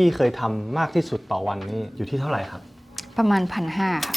พี่เคยทำมากที่สุดต่อวันนี่อยู่ที่เท่าไหร่ครับ ประมาณพันห้าค่ะ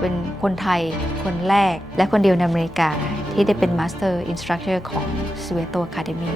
เป็นคนไทยคนแรกและคนเดียวในอเมริกาที่ได้เป็นมาสเตอร์อินสตรัคเตอร์ของ s w e t o Academy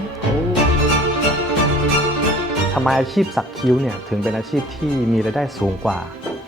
ทำไมอาชีพสักคิ้วเนี่ยถึงเป็นอาชีพที่มีรายได้สูงกว่า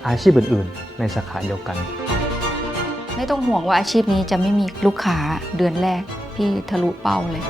อาชีพอื่น ๆ ในสาขาเดียวกัน ไม่ต้องห่วงว่าอาชีพนี้จะไม่มีลูกค้าเดือนแรก พี่ทะลุเป้าเลย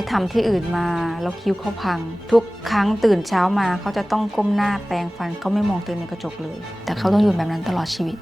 ไปทำที่อื่นมา แล้วคิ้วเขาพัง ทุกครั้งตื่นเช้ามาเขาจะต้องก้มหน้าแปรงฟันเขาไม่มองตัวเองในกระจกเลย แต่เขาต้องอยู่แบบนั้นตลอดชีวิต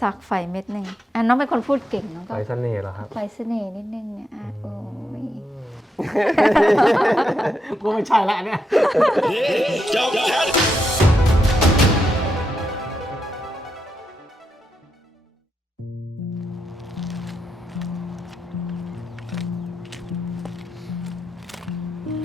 สักไฟเม็ดหนึ่งอะน้องเป็นคนพูดเก่งน้องก็ไปเสน่ห์เหรอครับไฟเสน่ห์นิดนึงเนี่ยอะโอ้ยก็ไม่ใช่ละเนี่ย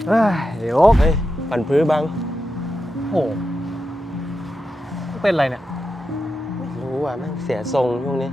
เฮ้ยเดี๋ยวเฮ้ยปั่นพื้นบังโอ้โหเป็นอะไรเนี่ย ไม่รู้อะแม่งเสียทรงช่วงนี้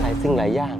หลายสิ่งหลายอย่าง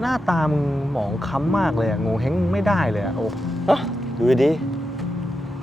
หน้าตามึงหมองค้ำมากเลยอะงูเฮงไม่ได้เลยอะโอ้ฮะดูดิ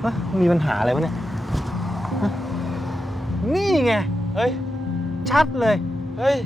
ฮะมีปัญหาอะไรวะเนี่ยฮะนี่ไง เฮ้ย ชัดเลย เฮ้ย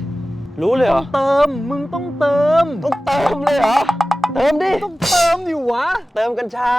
รู้เลยเหรต้อองเติม มึงต้องเติม ต้องเติมเลยเหรอ เติมดิ ต้องเติมดิวะ เติมกัญชา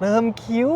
เติมคิ้ว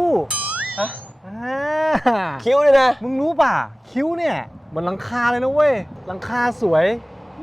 ฮะอ่าคิ้วเลยนะ มึงรู้ป่ะ คิ้วเนี่ยเหมันหลังคาเลยนะเว้ย หลังคาสวย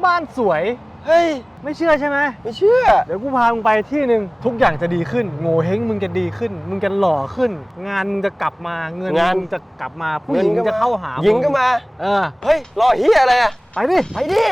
บ้านสวย เฮ้ย ไม่เชื่อใช่ไหม ไม่เชื่อ เดี๋ยวกูพามึงไปที่หนึ่งทุกอย่างจะดีขึ้น โง่เฮงมึงจะดีขึ้น มึงจะหล่อขึ้น งานมึงจะกลับมา เงินงานมึงจะกลับมา ผู้หญิงจะเข้าหาหญิงก็มา เออ เฮ้ย รอเฮียอะไรอะไปดิ ไปดิ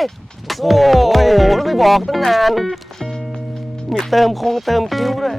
โอ้โหแล้วไม่บอกตั้งนาน มีเติมคงเติมคิ้วด้วย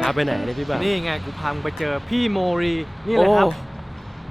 พาไปไหนเนี่ยพี่บ่าวนี่ไงกูพามึงไปเจอพี่โมรีนี่เลยครับโอ้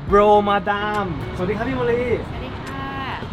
โบรมาดามสวัสดีครับพี่โมรีสวัสดีค่ะ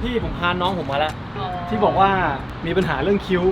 พี่ผมพาน้องผมมาแล้ว ที่บอกว่ามีปัญหาเรื่องคิ้ว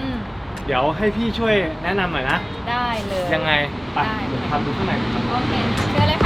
อืมเดี๋ยวให้พี่ช่วยแนะนำหน่อยนะ ได้เลย ยังไง ไปได้เดี๋ยวพาดูข้างในครับโอเคเชิญเลยค่ะ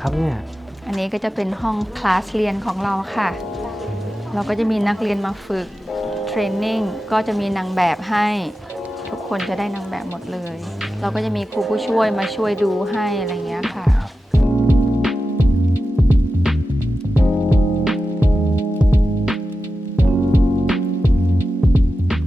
ครับเนี่ย อันนี้ก็จะเป็นห้องคลาสเรียนของเราค่ะ เราก็จะมีนักเรียนมาฝึกเทรนนิ่งก็จะมีนางแบบให้ทุกคนจะได้นางแบบหมดเลย เราก็จะมีครูผู้ช่วยมาช่วยดูให้อะไรอย่างเงี้ยค่ะ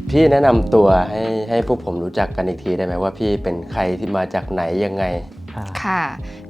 พี่แนะนำตัวให้ให้พวกผมรู้จักกันอีกทีได้ไหมว่าพี่เป็นใครที่มาจากไหนยังไงอ่า ค่ะ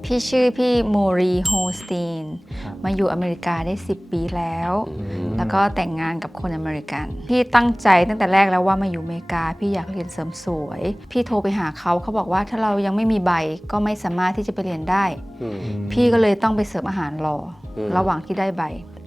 พี่ชื่อพี่โมรีโฮสตีน ครับมาอยู่อเมริกาได้ 10 ปีแล้วอืมแล้วก็แต่งงานกับคนอเมริกัน พี่ตั้งใจตั้งแต่แรกแล้วว่ามาอยู่อเมริกา พี่อยากเรียนเสริมสวย พี่โทรไปหาเขาเขาบอกว่าถ้าเรายังไม่มีใบก็ไม่สามารถที่จะไปเรียนได้อืมพี่ก็เลยต้องไปเสิร์ฟอาหารรออม ระหว่างที่ได้ใบ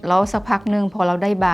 แล้วสักพักหนึ่งพอเราได้ใบ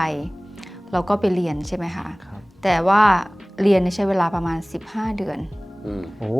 เราก็ไปเรียนใช่ไหมคะ ครับแต่ว่าเรียนเนี่ยใช้เวลาประมาณ 15 เดือนอืมโอ้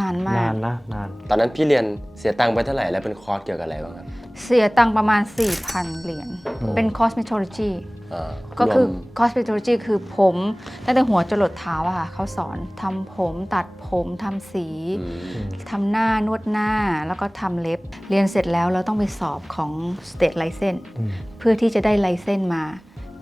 นานมานากนนะนาน ตอนนั้นพี่เรียนเสียตังค์ไปเท่าไหร่แล้วเป็นคอร์สเกี่ยวกับอะไรบ้างครับ เสียตังค์ประมาณ 4,000 เหรียญโอ้เป็น cosmetology อ่าก็คือ รวม cosmetology คือผมตั้งแต่หัวจรดเท้าอะค่ะเขาสอนทำผมตัดผมทำสี อืมทำหน้านวดหน้าแล้วก็ทำเล็บ เรียนเสร็จแล้วเราต้องไปสอบของ state license อืมเพื่อที่จะได้ไลเส้นมา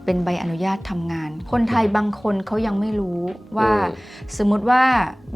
เป็นใบอนุญาตทำงาน คนไทยบางคนเขายังไม่รู้ว่าอืมสมมุติว่า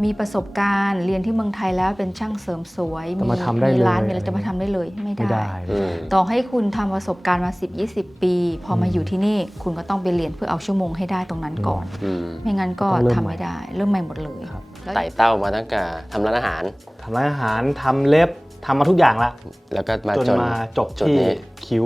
มีประสบการณ์เรียนที่เมืองไทยแล้วเป็นช่างเสริมสวยจะมาทำได้มีร้านเลยมีอะไรจะมาทำได้เลยไม่ไม่ได้ได้อืมต่อให้คุณทำประสบการณ์มา 10-20 ปี พอมาอืมอยู่ที่นี่คุณก็ต้องไปเรียนเพื่อเอาชั่วโมงให้ได้ตรงนั้นก่อนอืมไม่งั้นก็ต้องเริ่มทำใหม่ไม่ได้ เริ่มใหม่หมดเลยครับแล้วไต่เต้ามาตั้งแต่ทำร้านอาหารทำร้านอาหารทำเล็บทำมาทุกอย่างละแล้วก็มาจนจนมาจบจุดที่นี้คิ้ว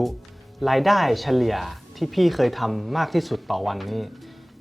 รายได้เฉลี่ย ที่พี่เคยทำมากที่สุดต่อวันนี่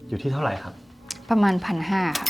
อยู่ที่เท่าไหร่ครับประมาณพันห้าค่ะ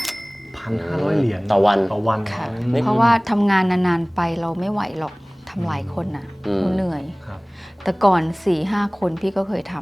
พันห้าร้อยเหรียญต่อวัน ต่อวันค่ะอืมเพราะว่าทำงานนานๆไปเราไม่ไหวหรอกทำหลายคนน่ะอืมเราเหนื่อย ครับแต่ก่อน4ี่ห้าคนพี่ก็เคยท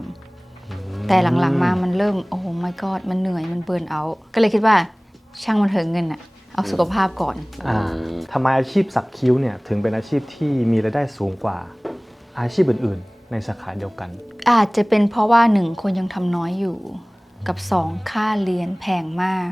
ำแต่หลังๆมามันเริ่มโอ้โห my god มันเหนื่อยมันเบิร์นเอาก็เลยคิดว่าช่างมันเถอะเงินอะเอาสุขภาพก่อน อ่าทำไมอาชีพสักคิ้วเนี่ยถึงเป็นอาชีพที่มีรายได้สูงกว่าอาชีพอื่นๆ ในสาขาเดียวกัน อาจจะเป็นเพราะว่าหนึ่งคนยังทำน้อยอยู่ กับสองค่าเรียนแพงมาก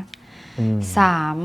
อืมสาม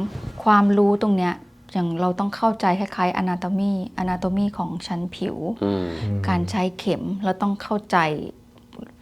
ความรู้ตรงเนี้ยอย่างเราต้องเข้าใจคล้ายๆ anatomy anatomy ของชั้นผิว อืม การใช้เข็มเราต้องเข้าใจ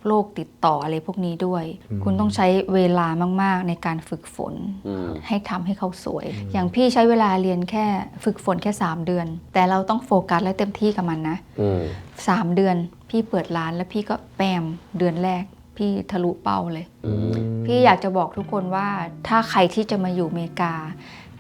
โรคติดต่ออะไรพวกนี้ด้วยอืมคุณต้องใช้เวลามาก ๆ ในการฝึกฝนอืมให้ทำให้เขาสวย อย่างพี่ใช้เวลาเรียนแค่ฝึกฝนแค่ 3 เดือน แต่เราต้องโฟกัสและเต็มที่กับมันนะอืม3เดือนพี่เปิดร้านแล้วพี่ก็แปมเดือนแรก พี่ทะลุเป้าเลยอืมพี่อยากจะบอกทุกคนว่าถ้าใครที่จะมาอยู่อเมริกา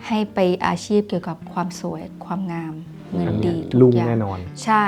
ให้ไปอาชีพเกี่ยวกับความสวยความงามเงินดีทุลุกงอย่างแน่นอน ใช่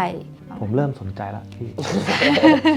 ผมเริ่มสนใจแล้วพี่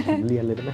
ผมเรียนเลยได้ไหม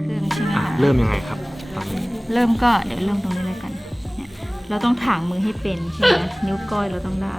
เครื่องใช่ไหมอะคะเริ่มยังไงครับตอนนี้เริ่มก็เดี๋ยวเริ่มตรงนี้เลยกันเนี่ยเราต้องถางมือให้เป็นใช่ไหมนิ้วก้อยเราต้องได้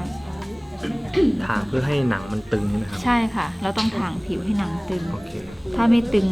ทางเพื่อให้หนังมันตึงใช่ไหมครับ ใช่ค่ะ เราต้องถางผิวให้หนังตึง โอเค ถ้าไม่ตึง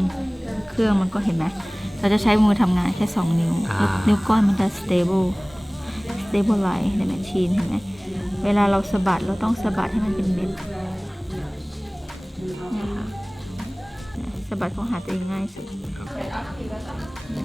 เครื่องมันก็เห็นไหม เราจะใช้มือทำงานแค่ 2 นิ้ว อ่าแล้วนิ้วก้อยมันจะ stable stabilize ในแมชชีนเห็นไหมเวลาเราสะบัดเราต้องสะบัดให้มันเป็นเม็ดเนี่ยค่ะเนี่ยสะบัดของหาตัวเองง่ายสุด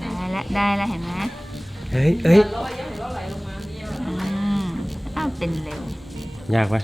ได้แล้วได้แล้วเห็นไหมเฮ้ยเฮ้ยอืมอ้าวเป็นเร็ว ยากปะ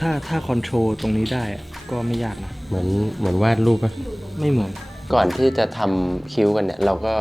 ถ้าถ้าคอนโทรลตรงนี้ได้อะก็ไม่ยากนะ เหมือนเหมือนวาดรูปปะไม่เหมือน ก่อนที่จะทำคิ้วกันเนี่ยเราก็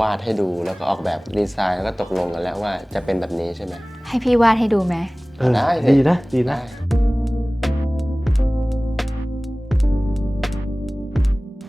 วาดให้ดูแล้วก็ออกแบบดีไซน์แล้วก็ตกลงกันแล้วว่าจะเป็นแบบนี้ใช่ไหมให้พี่วาดให้ดูไหมเออได้สิดีนะดีนะ ได้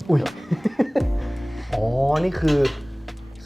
อุ้ย อ๋อ นี่คือ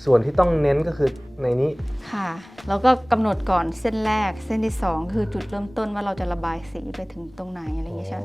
ส่วนที่ต้องเน้นก็คือในนี้ ค่ะ แล้วก็กำหนดก่อนเส้นแรกเส้นที่2คือจุดเริ่มต้นว่าเราจะระบายสีไปถึงตรงไหนอะไรอย่างเงี้ยใช่ไหม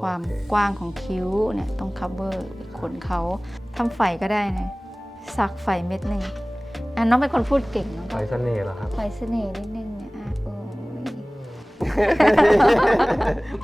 ความกว้างของคิ้วเนี่ยต้อง cover ขนเขาทำไฟก็ได้นะสักไฟเม็ดหนึ่งอะน้องเป็นคนพูดเก่งน้องไฟก็เสน่ห์เหรอครับไฟเสน่ห์นิดนึงเนี่ยอะโอ้ย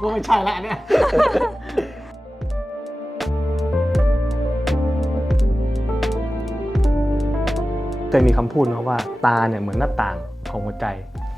ก็ไม่ใช่ละเนี่ยเคยมีคำพูดนะว่าตาเนี่ยเหมือนหน้าต่างของหัวใจ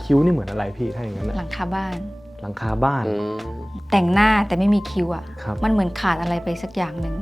คิ้วนี่เหมือนอะไรพี่ถ้าอย่างนั้นหน่ะลังคาบ้าน หลังคาบ้านอืมแต่งหน้าแต่ไม่มีคิ้วอะครับมันเหมือนขาดอะไรไปสักอย่างหนึ่ง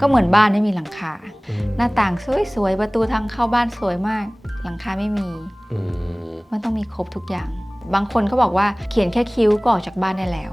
ก็เหมือนบ้านไม่มีหลังคาอืมหน้าต่างสวยๆประตูทางเข้าบ้านสวยมาก หลังคาไม่มีอือืมมมันต้องมีครบทุกอย่าง บางคนเขาบอกว่าเขียนแค่คิ้วก็ออกจากบ้านได้แล้ว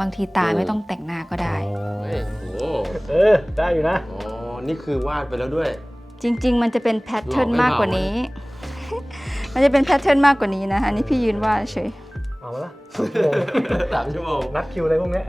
บางทีตาอืมไม่ต้องแต่งหน้าก็ได้เฮ้ยโอ้เออได้อยู่นะอ๋อนี่คือวาดไปแล้วด้วย จริง ๆ มันจะเป็นแพทเทิร์นหลอกไม่มากกว่าเบานี้ มันจะเป็นแพทเทิร์นมากกว่านี้นะอันนี้พี่ยืนว่าดเฉยเอามาละสามชั่วโมงสามชั่วโมงนัดคิวอะไรพวกเนี้ย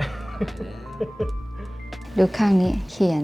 ดูข้างนี้เขียน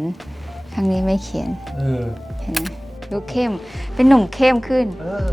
ข้างนี้ไม่เขียน เออ เห็นไหมดูเข้ม เป็นหนุ่มเข้มขึ้น เออ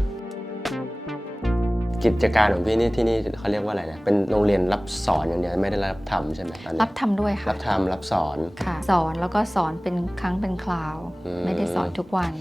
กิจการของพี่นี่ที่นี่เขาเรียกว่าอะไรนะ เป็นโรงเรียนรับสอนอย่างเดียวไม่ได้รับทำใช่ไหมตอนนี้รับทำด้วยค่ะ รับทำรับสอน ค่ะ สอนแล้วก็สอนเป็นครั้งเป็นคราว อืม ไม่ได้สอนทุกวัน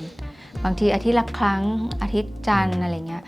บางทีอาทิตย์ละครั้งอาทิตย์จันทร์อะไรเงี้ย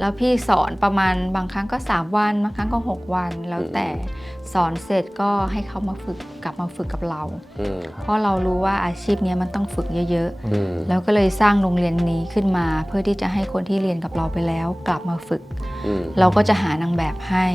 แล้วพี่สอนประมาณบางครั้งก็ 3 วัน บางครั้งก็ 6 วัน แล้วแต่สอนเสร็จก็ให้เขามาฝึกกลับมาฝึกกับเราอืมเพราะเรารู้ว่าอาชีพเนี้ยมันต้องฝึกเยอะอืมๆแล้วก็เลยสร้างโรงเรียนนี้ขึ้นมา เพื่อที่จะให้คนที่เรียนกับเราไปแล้ว กลับมาฝึกอืมเราก็จะหานางแบบให้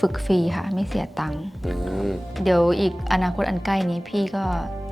ฝึกฟรีค่ะ ไม่เสียตังค์อืมเดี๋ยวอีกอนาคตอันใกล้นี้พี่ก็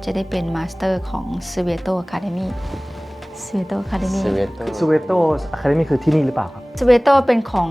จะได้เป็นมาสเตอร์ของ s v e t o Academy s v e t o Academy สเวตสเวโตอะคาเดมี่คือที่นี่หรือเปล่าครับ s v e t o เป็นของ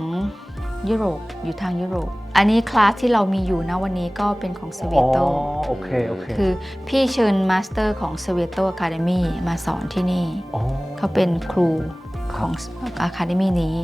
ยุโรปอยู่ทางยุโรป อันนี้คลาสที่เรามีอยู่นะวันนี้ก็เป็นของ s v อ๋ e อ t o โอเคโอเคคือพี่เชิญมาสเตอร์ของ s v e t o Academy มาสอนที่นี่อ๋อ เขาเป็นครูคขรับองอะคาเดมีนี้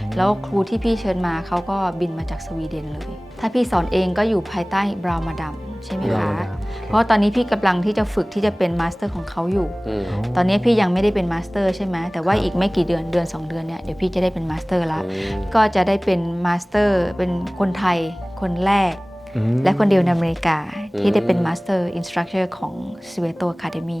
แล้วครูที่พี่เชิญมาเขาก็บินมาจากสวีเดนเลย ถ้าพี่สอนเองก็อยู่ภายใต้บราวมาดัม ใช่ไหมเราคะนะเพราะตอนนี้พี่กำลังที่จะฝึกที่จะเป็นมาสเตอร์ของเขาอยู่อืมตอนนี้พี่ยังไม่ได้เป็นมาสเตอร์ใช่ไหมแต่ว่าอีกไม่กี่เดือนเดือน 2 เดือนเนี่ยเดี๋ยวพี่จะได้เป็นมาสเตอร์ละอืมก็จะได้เป็นมาสเตอร์เป็นคนไทยคนแรกอืมและคนเดียวในอเมริกาที่ได้เป็นอืมมาสเตอร์อินสตรัคเตอร์ของ s w e t o Academy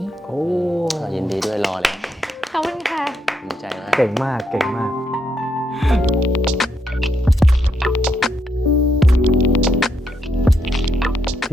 โอ้ก็ยินดีด้วยรอเลยขอบคุณค่ะดีใจมากเก่งมากเก่งมาก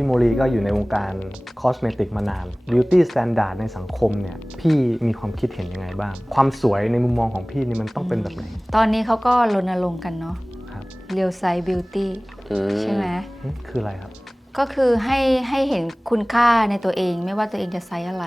พี่โมลีก็อยู่ในวงการคอสเมติกมานาน Beauty Standard ในสังคมเนี่ยพี่มีความคิดเห็นยังไงบ้าง ความสวยในมุมมองของพี่นี่มันต้องเป็นแบบไหน ตอนนี้เขาก็รณรงค์กันเนาะครับเรียวไซบิวตี้อืมใช่ไหมหึคืออะไรครับ ก็คือให้ให้เห็นคุณค่าในตัวเองไม่ว่าตัวเองจะไซส์อะไร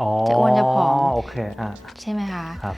อ๋อจะอ้วนจะผอมโอเคอะใช่ไหมคะครับ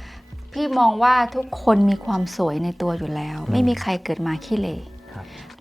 พี่มองว่าทุกคนมีความสวยในตัวอยู่แล้วอืมไม่มีใครเกิดมาขี้เหร่ครับ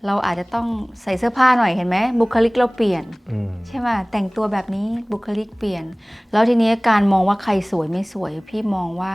เราอาจจะต้องใส่เสื้อผ้าหน่อยเห็นไหมบุคลิกเราเปลี่ยนอืมใช่ไหมแต่งตัวแบบนี้บุคลิกเปลี่ยน แล้วทีนี้การมองว่าใครสวยไม่สวย พี่มองว่า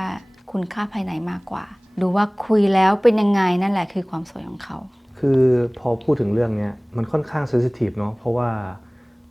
คุณค่าภายในมากกว่า ดูว่าคุยแล้วเป็นยังไงนั่นแหละคือความสวยของเขา คือพอพูดถึงเรื่องเนี้ยมันค่อนข้างเซนซิทีฟเนาะเพราะว่า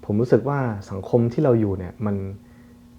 ผมรู้สึกว่าสังคมที่เราอยู่เนี่ยมัน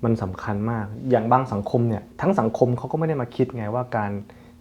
มันสำคัญมาก อย่างบางสังคมเนี่ยทั้งสังคมเขาก็ไม่ได้มาคิดไงว่าการ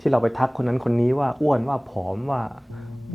ที่เราไปทักคนนั้นคนนี้ว่าอ้วนว่าผอมว่า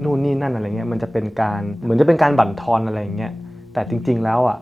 นู่นนี่นั่นอะไรเงี้ยมันจะเป็นการเหมือนจะเป็นการบั่นทอนอะไรอย่างเงี้ยแต่จริง ๆ แล้วอะ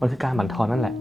มันคือการบั่นทอนนั่นแหละ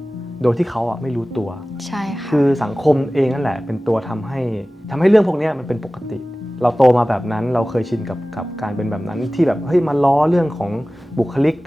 โดยที่เขาอะไม่รู้ตัว ใช่ค่ะคือสังคมเองนั่นแหละ เป็นตัวทำให้ทำให้เรื่องพวกเนี้ยมันเป็นปกติ เราโตมาแบบนั้นเราเคยชินกับกับการเป็นแบบนั้นที่แบบเฮ้ยมาล้อเรื่องของบุคลิก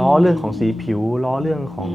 ล้อเรื่องของสีผิวล้อเรื่องของ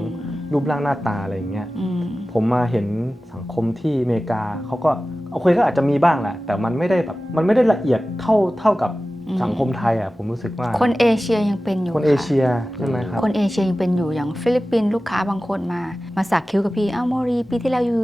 รูปร่างหน้าตาอะไรอย่างเงี้ยอืมผมมาเห็นสังคมที่อเมริกาเขาก็โอเคก็อาจจะมีบ้างแหละแต่มันไม่ได้แบบมันไม่ได้ละเอียดเท่าเท่ากับอืม สังคมไทยอะผมรู้สึกว่า คนเอเชียยังเป็นอยู่คนเอค่ะเชียใช่ไหมครับคนเอเชียยังเป็นอยู่อย่างฟิลิปปินส์ลูกค้าบางคนมา มาสักคิ้วกับพี่อ้าวโมรีปีที่แล้วอยู่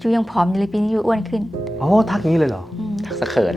อยู่ยังผอมอยู่เลยปีนี้อยู่อ้วนขึ้นอ๋อทักงี้เลยเหรออืมทักษะเขิน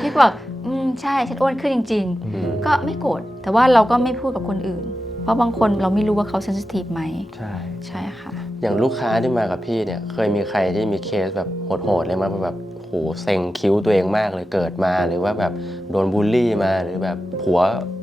พี่ก็บอกอืมใช่ฉันอ้วนขึ้นจริงอืมๆก็ไม่โกรธแต่ว่าเราก็ไม่พูดกับคนอื่น เพราะบางคนเราไม่รู้ว่าเขาเซนซิทีฟไหมใช่ใช่ค่ะอย่างลูกค้าที่มากับพี่เนี่ยเคยมีใครที่มีเคสแบบโหดๆเลยมั้ยแบบโหเซ็งคิ้วตัวเองมากเลยเกิดมาหรือว่าแบบโดนบูลลี่มาหรือแบบผัว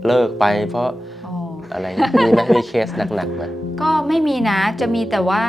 เลิกไป เพราะอ๋ออะไรเงี้ยมีไหมมีเคสหนักๆไหมก็ไม่มีนะจะมีแต่ว่า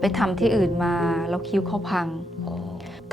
ไปทำที่อื่นมาแล้วคิ้วเขาพังอ๋อ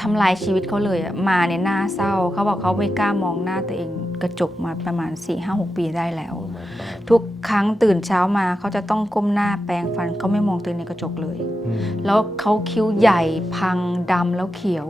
ทำลายชีวิตเขาเลยอะมาเนี่ยหน้าเศร้าเขาบอกเขาไม่กล้ามองหน้าตัวเอง กระจกมาประมาณ 4-5-6 ปีได้แล้วโอ้ my god ทุกครั้งตื่นเช้ามาเขาจะต้องก้มหน้าแปรงฟันเขาไม่มองตัวเองในกระจกเลยอืมแล้วเขาคิ้วใหญ่พังดำแล้วเขียว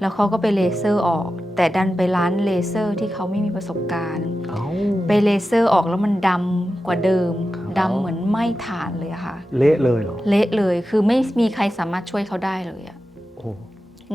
แล้วเขาก็ไปเลเซอร์ออก แต่ดันไปร้านเลเซอร์ที่เขาไม่มีประสบการณ์เอ้าไปเลเซอร์ออกแล้วมันดำกว่าเดิมครับดำเหมือนไหม้ถ่านเลยอะค่ะ เละเลยเหรอ เละเลย คือไม่มีใครสามารถช่วยเขาได้เลยอะโอ้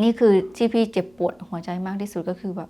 นี่คือที่พี่เจ็บปวดหัวใจมากที่สุดก็คือแบบ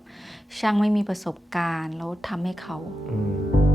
ช่างไม่มีประสบการณ์แล้วทำให้เขา อืม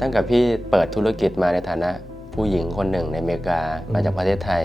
ตั้งแต่พี่เปิดธุรกิจมาในฐานะผู้หญิงคนหนึ่งในอเมริกามาจากประเทศไทย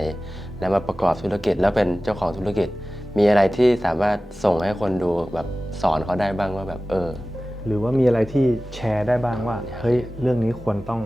แล้วมาประกอบธุรกิจแล้วเป็นเจ้าของธุรกิจ มีอะไรที่สามารถส่งให้คนดูแบบสอนเขาได้บ้างว่าแบบเออ หรือว่ามีอะไรที่แชร์ได้บ้างว่า เฮ้ย เรื่องนี้ควรต้อง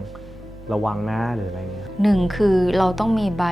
ระวังนะหรืออะไรเงี้ยหนึ่งคือเราต้องมีใบ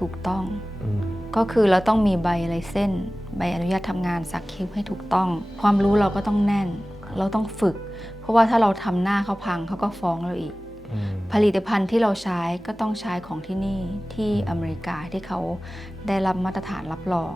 ถูกต้อง อืมก็คือเราต้องมีใบไลเส้นใบอนุญาตทำงานสักคิ้วให้ถูกต้อง ความรู้เราก็ต้องแน่น เราต้องฝึก เพราะว่าถ้าเราทำหน้าเขาพังเขาก็ฟ้องเราอีก อืมผลิตภัณฑ์ที่เราใช้ก็ต้องใช้ของที่นี่ที่อเมริกาที่เขาได้รับมาตรฐานรับรอง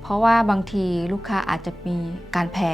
เพราะว่าบางทีลูกค้าอาจจะมีการแพ้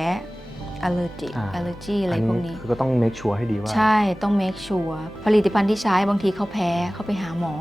allergic อ่า allergy อะไรพวกนี้ คือก็ต้อง make sure ให้ดีว่า ใช่ต้อง make sure ผลิตภัณฑ์ที่ใช้บางทีเขาแพ้เขาไปหาหมอ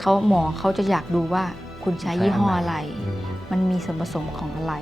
เขาหมอเขาจะอยากดูว่าคุณใช้ยี่ห้ออะไรอืมมันมีส่วนผสมของอะไร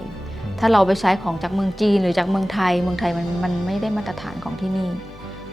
อืม ถ้าเราไปใช้ของจากเมืองจีนหรือจากเมืองไทย เมืองไทยมันมันไม่ได้มาตรฐานของที่นี่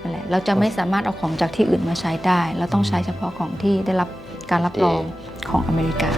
นั่นแหละเราจะไม่สามารถเอาของจากที่อื่นมาใช้ได้ เราต้องใช้เฉพาะของที่ได้รับการรับรองของอเมริกา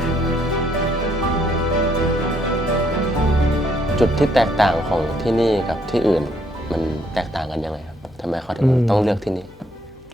จุดที่แตกต่างของที่นี่กับที่อื่น มันแตกต่างกันยังไงครับทำไมเขาถึงอืม ต้องเลือกที่นี่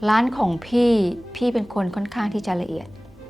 ร้านของพี่พี่เป็นคนค่อนข้างที่จะละเอียด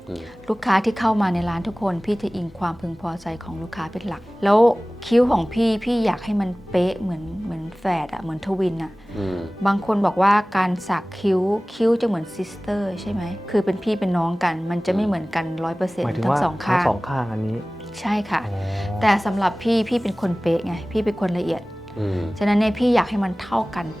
อืม ลูกค้าที่เข้ามาในร้านทุกคน พี่จะอิงความพึงพอใจของลูกค้าเป็นหลัก แล้วคิ้วของพี่พี่อยากให้มันเป๊ะเหมือนเหมือนแฝดอะเหมือนทวินอะ อืม บางคนบอกว่าการสักคิ้วคิ้วจะเหมือนซิสเตอร์ใช่ไหม คือเป็นพี่เป็นน้องกัน มันจะไม่เหมือนกันร้อยเปอร์เซ็นหมายต์ถึงทั้งว่าสองทั้งข้างสองข้างอันนี้ ใช่ค่ะ อ๋อแต่สำหรับพี่พี่เป็นคนเป๊ะไง พี่เป็นคนละเอียด อืมฉะนั้นเนี่ยพี่อยากให้มันเท่ากันเ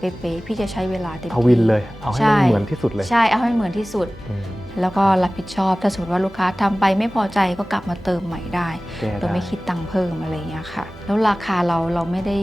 ป๊ะๆพี่จะใช้เวลาเต็มทที่วินเลย เอาให้ใช่มันเหมือนที่สุดเลยใช่เอาให้เหมือนที่สุด อืมแล้วก็รับผิดชอบถ้าสมมติว่าลูกค้าทำไปไม่พอใจก็กลับมาเติมใหม่ได้แก้โดยไม่ได้คิดตังค์เพิ่มอะไรอย่างเงี้ยค่ะ แล้วราคาเราเราไม่ได้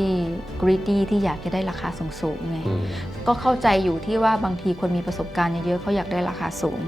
กรีดดี้ที่อยากจะได้ราคาสูงๆไง อืมก็เข้าใจอยู่ที่ว่าบางทีคนมีประสบการณ์เยอะๆเขาอยากได้ราคาสูง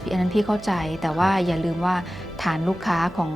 พี่อันนั้นพี่เข้าใจแต่ว่าอย่าลืมว่าฐานลูกค้าของ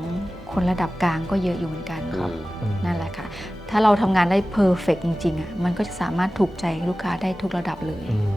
คนระดับกลางก็เยอะอยู่เหมือนกันอืมอืมนั่นแหละค่ะ ถ้าเราทำงานได้เพอร์เฟกจริงๆอะมันก็จะสามารถถูกใจลูกค้าได้ทุกระดับเลยอืม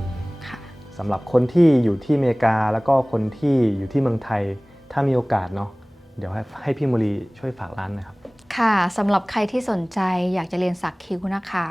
ค่ะสำหรับคนที่อยู่ที่อเมริกาแล้วก็คนที่อยู่ที่เมืองไทยถ้ามีโอกาสเนาะเดี๋ยวให้ให้พี่มรีช่วยฝากร้านหนะครับ ค่ะสำหรับใครที่สนใจอยากจะเรียนสักคิ้วนะคะ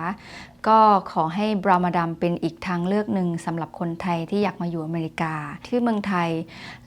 ก็ขอให้บรามาดามเป็นอีกทางเลือกหนึ่งสำหรับคนไทยที่อยากมาอยู่อเมริกา ที่เมืองไทย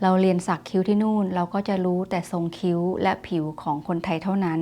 เราเรียนสักคิ้วที่นู่น เราก็จะรู้แต่ทรงคิ้วและผิวของคนไทยเท่านั้น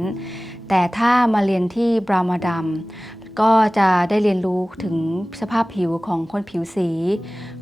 แต่ถ้ามาเรียนที่บรามาดาม ก็จะได้เรียนรู้ถึงสภาพผิวของคนผิวสี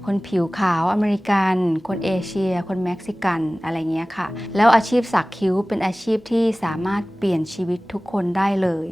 คนผิวขาวอเมริกัน คนเอเชีย คนเม็กซิกันอะไรเงี้ยค่ะ แล้วอาชีพสักคิ้วเป็นอาชีพที่สามารถเปลี่ยนชีวิตทุกคนได้เลย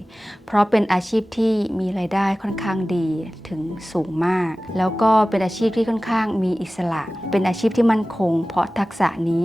เพราะเป็นอาชีพที่มีรายได้ค่อนข้างดีถึงสูงมาก แล้วก็เป็นอาชีพที่ค่อนข้างมีอิสระ เป็นอาชีพที่มั่นคง เพราะทักษะนี้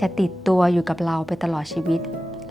จะติดตัวอยู่กับเราไปตลอดชีวิต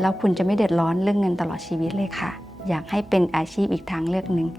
แล้วคุณจะไม่เดือดร้อนเรื่องเงินตลอดชีวิตเลยค่ะ อยากให้เป็นอาชีพอีกทางเลือกหนึ่ง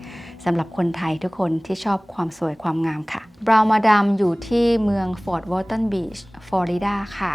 สำหรับคนไทยทุกคนที่ชอบความสวยความงามค่ะบราวมาดามอยู่ที่เมืองฟอร์ w วอ t ตันบีชฟลอริดาค่ะ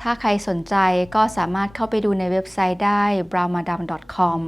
ถ้าใครสนใจก็สามารถเข้าไปดูในเว็บไซต์ได้ b r a w m a d a m c o m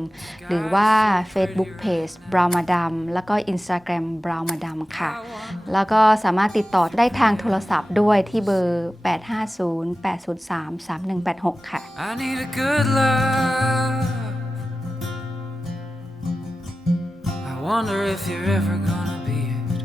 หรือว่า Facebook Page b r a w m a d a m แล้วก็ Instagram b r a w m a d a m ค่ะ แล้วก็สามารถติดต่อได้ทางโทรศัพท์ด้วยที่เบอร์ 850-803-3186 ค่ะ I need a good love. wonder if you're ever gonna be it.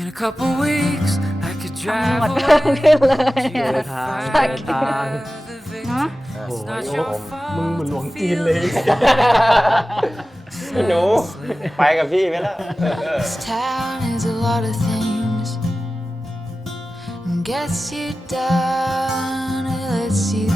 In a couple weeks, I could drive หมด away ขึ้นเลย to อะ the ทาง fire ทาง เนาะ โอ้ยมึงเหมือนหลวงจีนเลย หนูไปกับพี่ไหมล่ะ This town is a lot of things. Gets you down, it lets you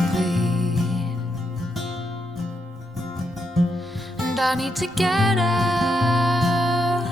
And I need to get out,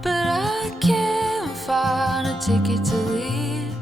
but I can't find a ticket to leave.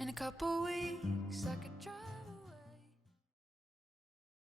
In a couple weeks, I could.